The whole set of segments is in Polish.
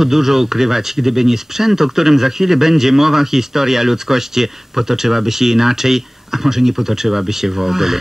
Tu dużo ukrywać, gdyby nie sprzęt, o którym za chwilę będzie mowa, historia ludzkości potoczyłaby się inaczej, a może nie potoczyłaby się w ogóle.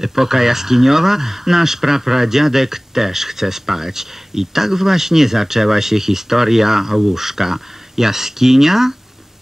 Epoka jaskiniowa, nasz prapradziadek też chce spać. I tak właśnie zaczęła się historia łóżka. Jaskinia,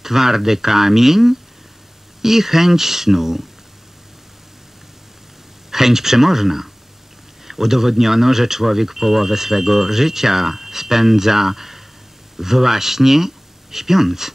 twardy kamień i chęć snu. Chęć przemożna. Udowodniono, że człowiek połowę swego życia spędza właśnie śpiąc.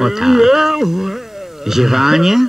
O tak. Ziewanie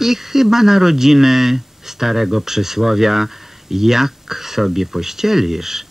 i chyba narodziny starego przysłowia jak sobie pościelisz,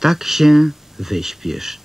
tak się wyśpisz.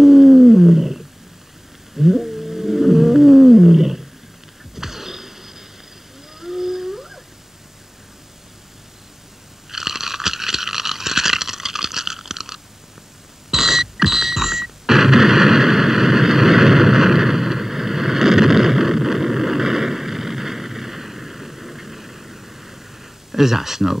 Zasnął.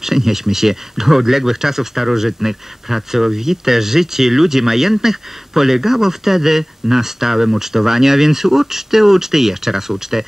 Przenieśmy się do odległych czasów starożytnych. Pracowite życie ludzi majętnych polegało wtedy na stałym ucztowaniu, a więc uczty, uczty i jeszcze raz uczty.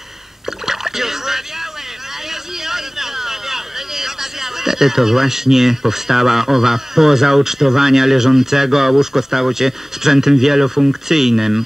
Wtedy to właśnie powstała owa poza ucztowania leżącego, a łóżko stało się sprzętem wielofunkcyjnym.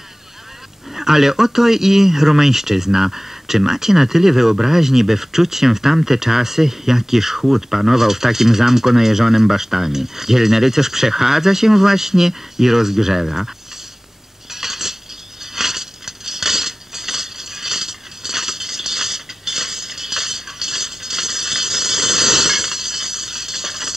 Ale oto i rumeńszczyzna. Czy macie na tyle wyobraźni, by wczuć się w tamte czasy, jakiż chłód panował w takim zamku najeżonym basztami? Dzielny rycerz przechadza się właśnie i rozgrzewa.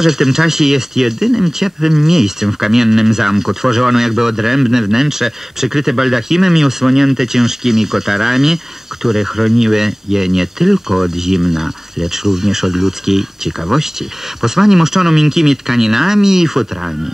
Łoże w tym czasie jest jedynym ciepłym miejscem w kamiennym zamku. Tworzy ono jakby odrębne wnętrze, przykryte baldachimem i osłonięte ciężkimi kotarami, które chroniły je nie tylko od zimna, lecz również od ludzkiej ciekawości. Posłani moszczono miękkimi tkaninami i futrami.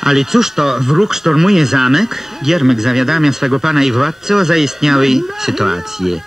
Ale cóż to, wróg sztormuje zamek? Giermek zawiadamia swego pana i władcy o zaistniałej sytuacji.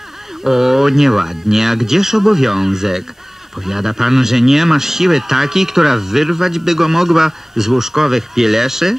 O, nieładnie, a gdzież obowiązek? Powiada pan, że nie masz siły takiej, która wyrwać by go mogła z łóżkowych pieleszy?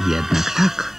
Jednak tak.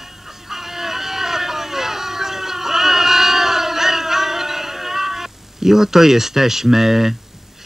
I oto jesteśmy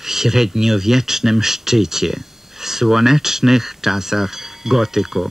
w średniowiecznym szczycie, w słonecznych czasach gotyku.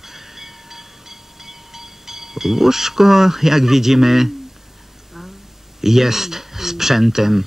Łóżko, jak widzimy, jest sprzętem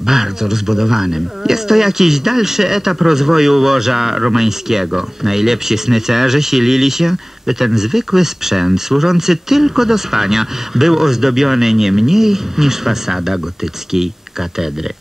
bardzo rozbudowanym. Jest to jakiś dalszy etap rozwoju łoża romańskiego. Najlepsi snycerze silili się, by ten zwykły sprzęt, służący tylko do spania, był ozdobiony nie mniej niż fasada gotyckiej katedry.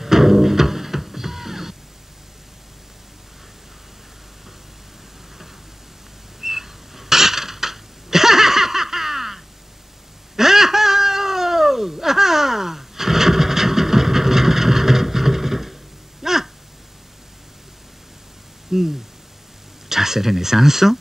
Czasy renesansu?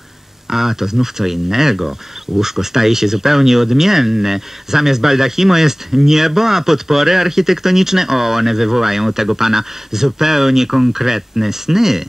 A, to znów co innego. Łóżko staje się zupełnie odmienne. Zamiast baldachimu jest niebo, a podpory architektoniczne, o, one wywołają u tego pana zupełnie konkretne sny.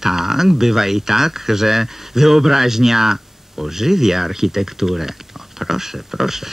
Tak, bywa i tak, że wyobraźnia ożywia architekturę. O, proszę, proszę.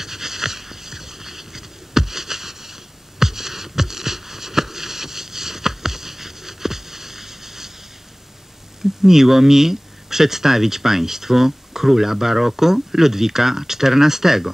Miło mi przedstawić Państwu króla baroku Ludwika XIV.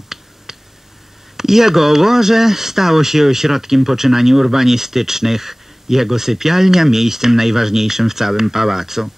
Jego łoże stało się ośrodkiem poczynań urbanistycznych, jego sypialnia miejscem najważniejszym w całym pałacu.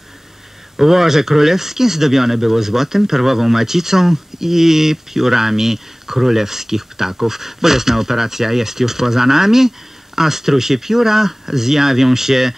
Łoże królewskie zdobione było złotem, perłową macicą i piórami królewskich ptaków. Bolesna operacja jest już poza nami, a strusie pióra zjawią się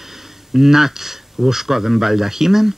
nad łóżkowym baldachimem,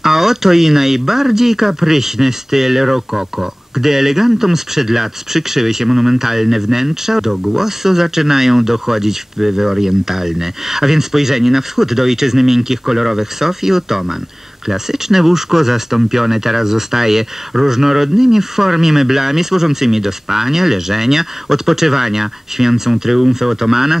a oto i najbardziej kapryśny styl rokoko. Gdy elegantom sprzed lat sprzykrzyły się monumentalne wnętrza, do głosu zaczynają dochodzić wpływy orientalne, a więc spojrzenie na wschód do ojczyzny miękkich, kolorowych sof i otoman. Klasyczne łóżko zastąpione teraz zostaje różnorodnymi w formie meblami służącymi do spania, leżenia, odpoczywania. Święcą triumfy otomana,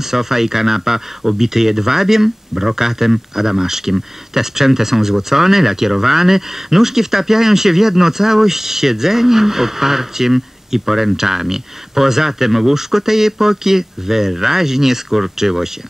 sofa i kanapa obite jedwabiem, brokatem, adamaszkiem. Te sprzęty są złocone, lakierowane, nóżki wtapiają się w jedną całość siedzeniem, oparciem i poręczami. Poza tym łóżko tej epoki wyraźnie skurczyło się.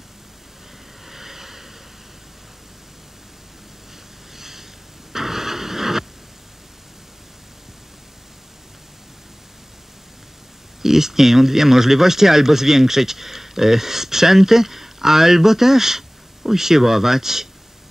Istnieją dwie możliwości, albo zwiększyć e, sprzęty, albo też usiłować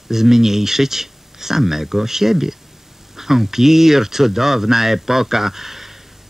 zmniejszyć samego siebie. Pir, cudowna epoka,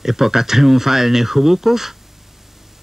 epoka triumfalnych łuków.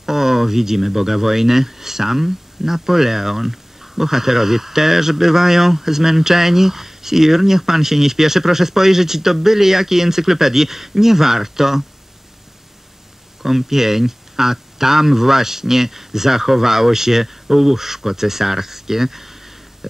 O, widzimy Boga wojny, sam Napoleon. Bohaterowie też bywają zmęczeni. Sir, niech pan się nie śpieszy, proszę spojrzeć do byle jakiej encyklopedii. Nie warto kąpień, a tam właśnie zachowało się łóżko cesarskie.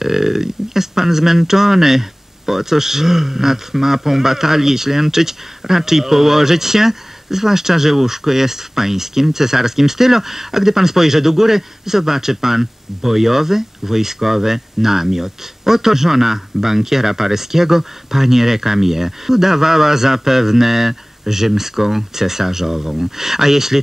Yy, Jest pan zmęczony. Po cóż nad mapą batalii ślęczyć, raczej położyć się, zwłaszcza, że łóżko jest w pańskim, cesarskim stylu, a gdy pan spojrzy do góry, zobaczy pan bojowy, wojskowy namiot. Oto żona bankiera paryskiego, pani Recamier, udawała zapewne rzymską cesarzową. A jeśli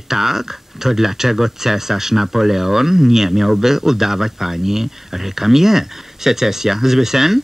tak, to dlaczego cesarz Napoleon nie miałby udawać pani Recamier? Secesja, zły sen?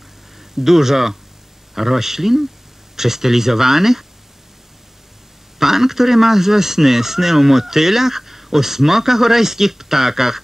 Dużo roślin przystylizowanych? Pan, który ma złe sny, sny o motylach, o smokach, o rajskich ptakach.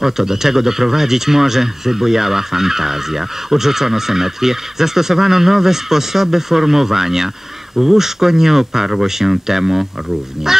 Oto do czego doprowadzić może wybujała fantazja. Odrzucono symetrię, zastosowano nowe sposoby formowania. Łóżko nie oparło się temu również.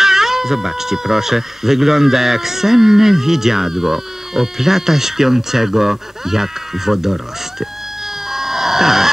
Zobaczcie proszę, wygląda jak senne widziadło, oplata śpiącego jak wodorosty. Tak,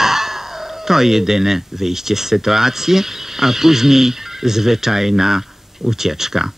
to jedyne wyjście z sytuacji, a później zwyczajna ucieczka.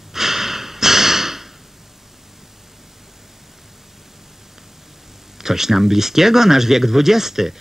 Coś nam bliskiego, nasz wiek XX.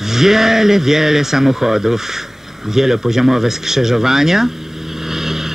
Wiele, wiele samochodów, wielopoziomowe skrzyżowania,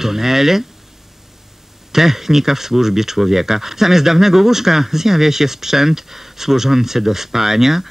tunele, technika w służbie człowieka. Zamiast dawnego łóżka zjawia się sprzęt służący do spania.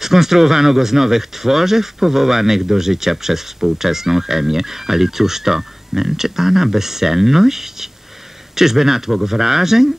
Skonstruowano go z nowych tworzyw powołanych do życia przez współczesną chemię. Ale cóż to, męczy pana bezsenność? Czyżby natłok wrażeń?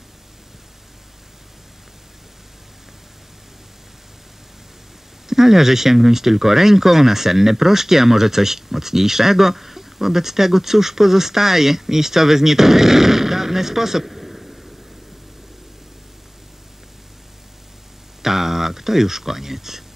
Należy sięgnąć tylko ręką na senne proszki, a może coś mocniejszego. Wobec tego cóż pozostaje? Miejscowy znieczulenie dawny sposób. Tak, to już koniec.